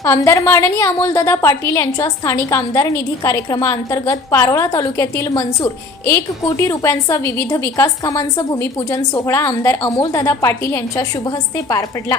आमदार माननीय अमोलदादा पाटील यांच्या स्थानिक आमदार निधी कार्यक्रमाअंतर्गत पारोळा तालुक्यातील मंजूर एक कोटी रुपयांचा विविध विकास कामांचं भूमिपूजन सोहळा आमदार अमोलदादा पाटील यांच्या शुभहस्ते पार पडला.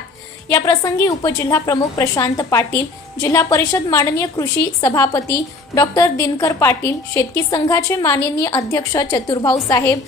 या प्रसंगी उपजिल्हा प्रमुख प्रशांत पाटील जिल्हा परिषद माननीय कृषी सभापती डॉक्टर दिनकर पाटील शेतकी संघाचे माननीय अध्यक्ष चतुर्भाऊ साहेब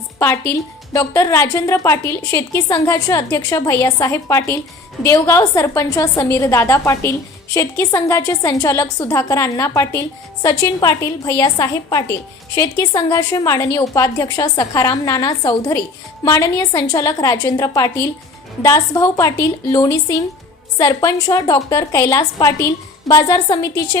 पाटील डॉक्टर राजेंद्र पाटील शेतकी संघाचे अध्यक्ष भैयासाहेब पाटील देवगाव सरपंच समीर दादा पाटील शेतकी संघाचे संचालक सुधाकर अण्णा पाटील सचिन पाटील भैयासाहेब पाटील शेतकी संघाचे माननीय उपाध्यक्ष सखाराम नाना चौधरी माननीय संचालक राजेंद्र पाटील दासभाऊ पाटील लोणीसिंग सरपंच डॉक्टर कैलास पाटील बाजार समितीचे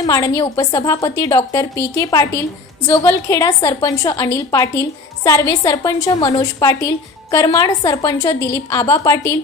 माननीय उपसभापती doctor P K Patil Jogalkheda sarpanch Anil Patil Sarve sarpanch Manoj Patil Karmad sarpanch Dilip Aba Patil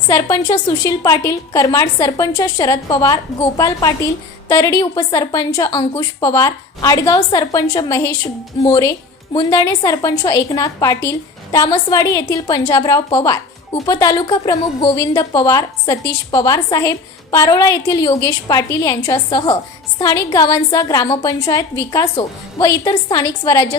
sarpanch Sushil Patil Karmad sarpanch Sharad Pawar Gopal Patil Tardi उपसरपंच अंकुश पवार आडगाव सरपंच महेश मोरे मुंदाणे सरपंच एकनाथ पाटील तामसवाडी येथील पंजाबराव पवार उपतालुका प्रमुख गोविंद पवार सतीश पवार साहेब पारोळा येथील योगेश पाटील यांच्यासह स्थानिक गावांचा ग्रामपंचायत विकासो व इतर स्थानिक स्वराज्य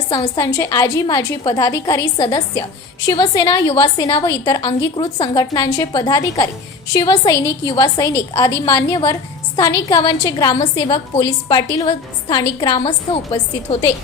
संस्थांचे आजी माजी पदाधिकारी सदस्य शिवसेना युवासेना व इतर अंगीकृत संघटनांचे पदाधिकारी शिवसैनिक युवा सैनिक आदी मान्यवर स्थानिक गावांचे ग्रामसेवक पोलीस पाटील व स्थानिक ग्रामस्थ उपस्थित होते.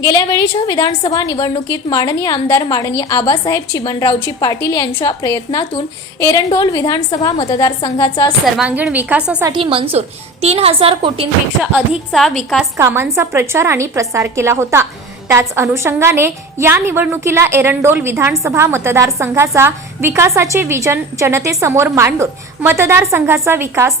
गेल्या वेळीच्या विधानसभा निवडणुकीत माननीय आमदार माननीय आबासाहेब चिमनरावजी पाटील यांच्या प्रयत्नातून एरंडोल विधानसभा मतदारसंघाचा सर्वांगीण विकासासाठी मंजूर तीन हजार कोटींपेक्षा अधिकचा विकास कामांचा प्रचार आणि प्रसार केला होता. त्याच अनुषंगाने या निवडणुकीला एरंडोल विधानसभा मतदारसंघाचा विकासाचे विजन जनतेसमोर मांडून मतदारसंघाचा विकास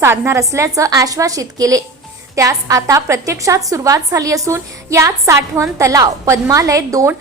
साधणार असल्याचं आश्वासित केले. त्यास आता प्रत्यक्षात सुरुवात झाली असून यात साठवण तलाव पद्मालय दोन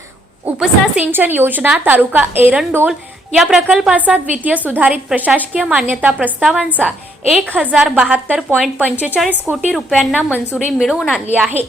उपसा सिंचन योजना तालुका एरंडोल या प्रकल्पाचा द्वितीय सुधारित प्रशासकीय मान्यता प्रस्तावांचा एक हजार बहात्तर पॉईंट पंचेचाळीस कोटी रुपयांना मंजुरी मिळवून आणली आहे.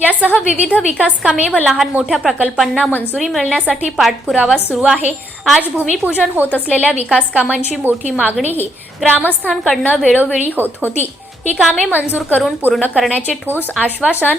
यासह विविध विकास कामे व लहान मोठ्या प्रकल्पांना मंजुरी मिळण्यासाठी पाठपुरावा सुरू आहे. आज भूमिपूजन होत असलेल्या विकास कामांची मोठी मागणीही ग्रामस्थांकडनं वेळोवेळी होत होती. ही कामे मंजूर करून पूर्ण करण्याचे ठोस आश्वासन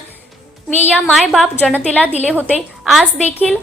मी या मायबाप जनतेला दिले होते. आज देखील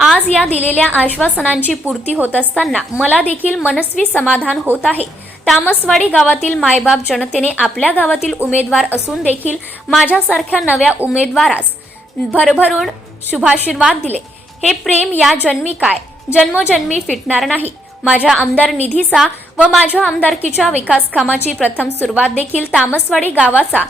आज या दिलेल्या आश्वासनांची पूर्ती होत असताना मला देखील मनस्वी समाधान होत आहे. तामसवाडी गावातील मायबाप जनतेने आपल्या गावातील उमेदवार असून देखील माझ्यासारख्या नव्या उमेदवारास भरभरून शुभाशीर्वाद दिले. हे प्रेम या जन्मी काय? जन्मोजन्मी फिटणार नाही. माझ्या आमदार निधीचा व माझ्या आमदारकीच्या विकास कामाची प्रथम सुरुवात देखील तामसवाडी गावाचा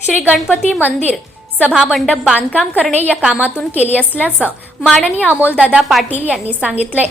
श्री गणपती मंदिर सभामंडप बांधकाम करणे या कामातून केली असल्याचं माननीय अमोलदादा पाटील यांनी सांगितलंय.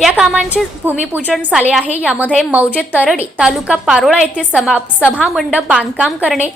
या कामांचे भूमिपूजन झाले आहे. यामध्ये मौजे तरडी तालुका पारोळा येथे सभा सभामंडप बांधकाम करणे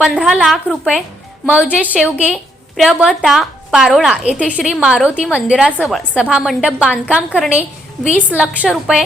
पंधरा लाख रुपये मौजे शेवगे प्रबता पारोळा येथे श्री मारुती मंदिराजवळ सभामंडप बांधकाम करणे वीस लक्ष रुपये.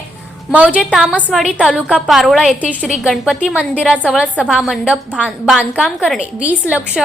मौजे तामसवाडी तालुका पारोळा येथे श्री गणपती मंदिराजवळ सभामंडप मंडप बांधकाम करणे. वीस लक्ष.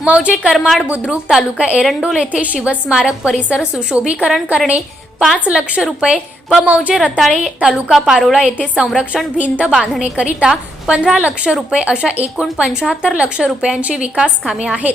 मौजे करमाड बुद्रुक तालुका एरंडोल येथे शिवस्मारक परिसर सुशोभीकरण करणे. पाच लक्ष रुपये. व मौजे रताळे तालुका पारोळा येथे संरक्षण भिंत बांधणेकरिता पंधरा लक्ष रुपये अशा एकूण पंचाहत्तर लक्ष रुपयांची विकास कामे आहेत.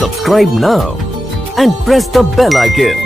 Subscribe now and press the bell icon